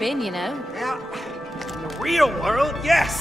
Spin, you know. Yeah, in the real world, yes.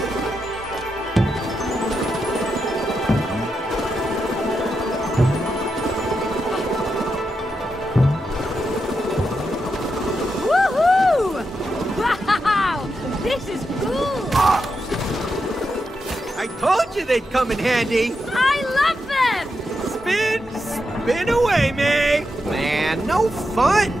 They'd come in handy. I love them! Spin, spin away, May. Man, no fun.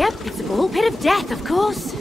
Yep, it's a ball pit of death, of course.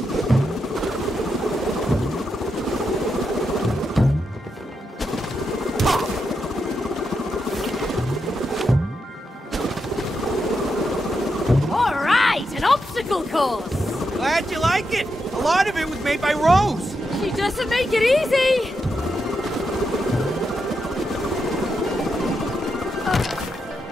All right, an obstacle course. Glad you like it. A lot of it was made by Rose. She doesn't make it easy.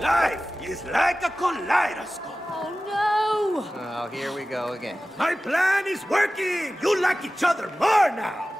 Life is like a kaleidoscope. Oh no! Oh, here we go again. My plan is working. You like each other more now.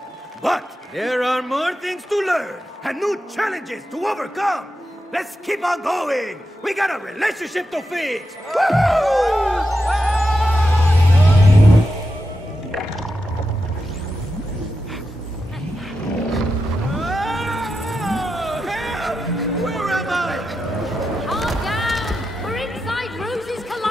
But there are more things to learn and new challenges to overcome. Let's keep on going. We got a relationship to fix. Woo!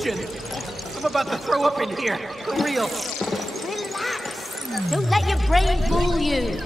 Illusion? I'm about to throw up in here. For real. Relax. Don't let your brain fool you.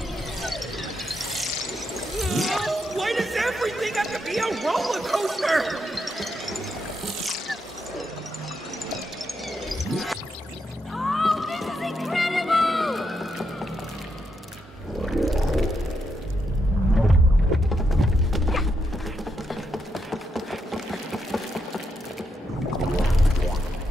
Why does everything have to be a roller coaster?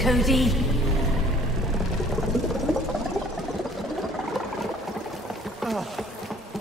Cody. Oh,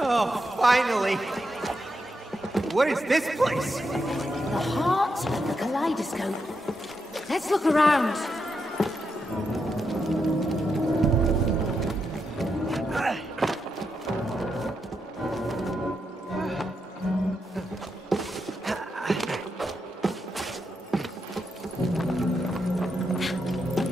oh, finally. What is this place? The heart of the kaleidoscope. Let's look around.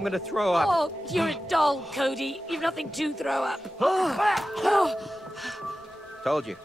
I'm gonna throw up. Oh, you're a doll, Cody. You've nothing to throw up. Told you.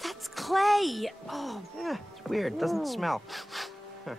That's clay. Oh, Yeah, it's weird. It doesn't smell. Yeah.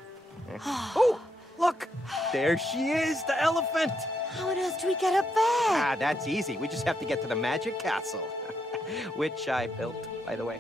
Oh, look! There she is, the elephant! how on earth do we get up there? Ah, that's easy. We just have to get to the magic castle. Which I built, by the way.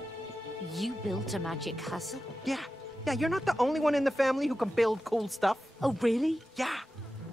You built a magic castle? Yeah, yeah, you're not the only one in the family who can build cool stuff. Oh, really? Yeah,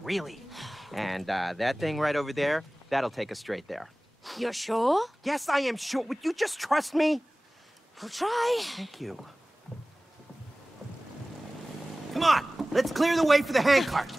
really. And uh, that thing right over there, that'll take us straight there. You're sure? Yes, I am sure. Would you just trust me? I'll try. Thank you. Come on, let's clear the way for the handcart.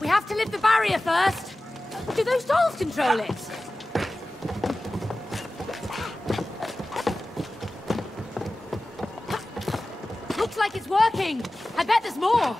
We have to lift the barrier first. Do those dolls control it? Looks like it's working. I bet there's more.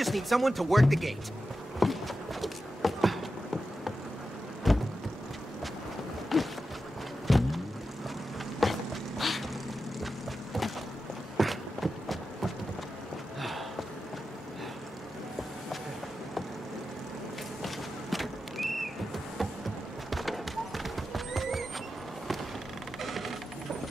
Just need someone to work the gate.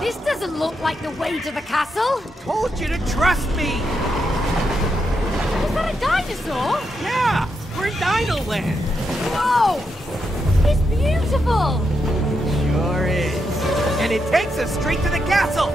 This doesn't look like the way to the castle. Told you to trust me! Is that a dinosaur? Yeah! We're in Dino Land! Whoa! It's beautiful! Sure is. And it takes us straight to the castle!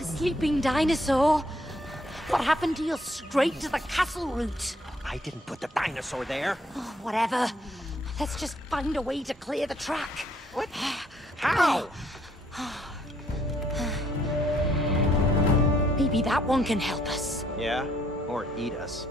A sleeping dinosaur. What happened to your straight to the castle route? I didn't put the dinosaur there. Oh, whatever. Let's just find a way to clear the track. What? How? Maybe that one can help us. Yeah, or eat us.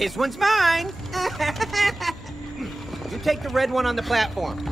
This one's mine! you take the red one on the platform.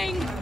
Coming!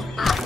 Oh!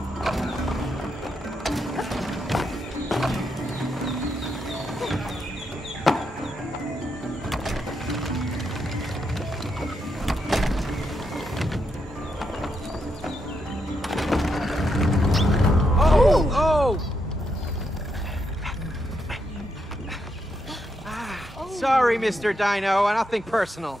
Sorry, Mr. Dino. Nothing personal.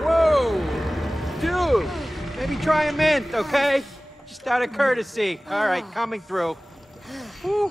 Whoa! Dude! Maybe try a mint, okay? Just out of courtesy. All right, coming through. Whew.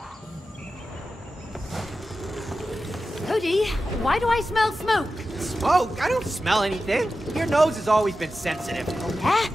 Cody, why do I smell smoke? Smoke? I don't smell anything. Your nose has always been sensitive. Yeah?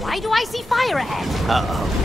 Why do I see fire ahead? Oh!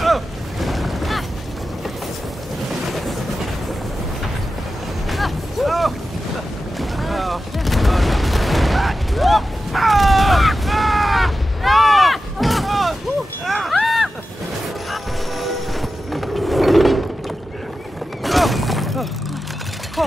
Ah, Oh! Oh! Ah! Ah! ah,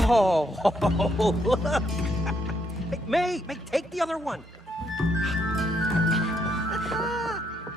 Oh! Look! Hey, May, May, take the other one.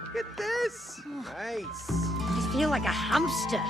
Look at this. Nice. I feel like a hamster.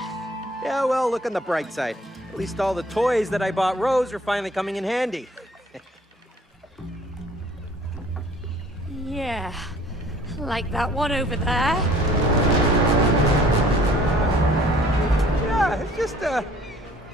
Yeah, well, look on the bright side. At least all the toys that I bought Rose are finally coming in handy. Yeah, like that one over there. Yeah, it's just a,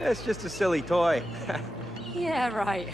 it's just a silly toy. Yeah, right.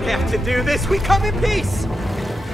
Don't have to do this. We come in peace.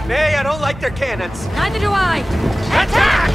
May, I don't like their cannons. Neither do I. Attack!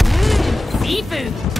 Mmm, seafood.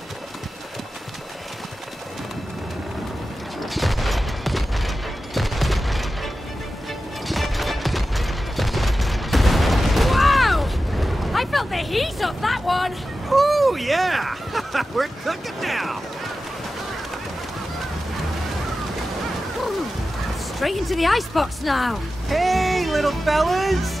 Straight into the icebox now. Hey, little fellas!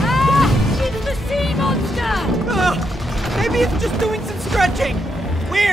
Ah! It's the sea monster! Maybe it's just doing some stretching.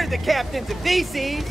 We're the captains of these seas.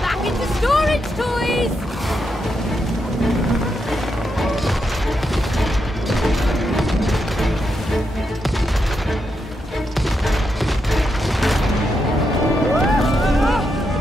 Back into storage toys!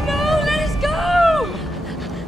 No, let us go!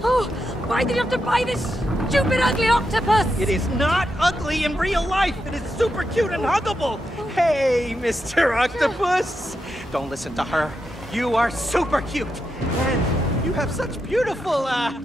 Oh, why did you have to buy this stupid ugly octopus? It is not ugly in real life. It is super cute and huggable. Hey, Mr. Octopus. Don't listen to her. You are super cute. And you have such beautiful, uh,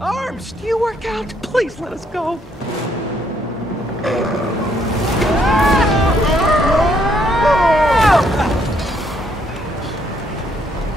arms. Do you work out? Please let us go.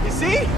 You see?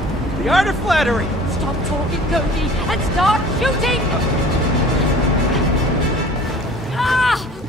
The art of flattery. Stop talking, Cody, and start shooting!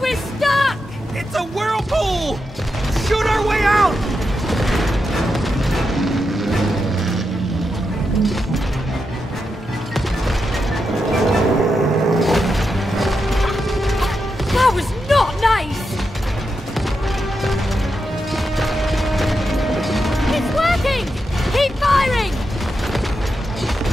We're stuck! It's a whirlpool! Shoot our way out!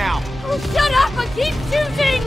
Now. Oh, shut up and keep shooting!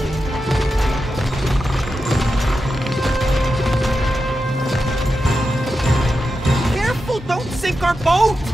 Careful, don't sink our boat!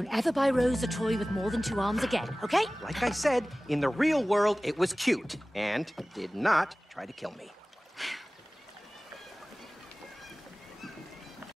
Don't ever buy Rose a toy with more than two arms again, okay? Like I said, in the real world, it was cute and did not try to kill me.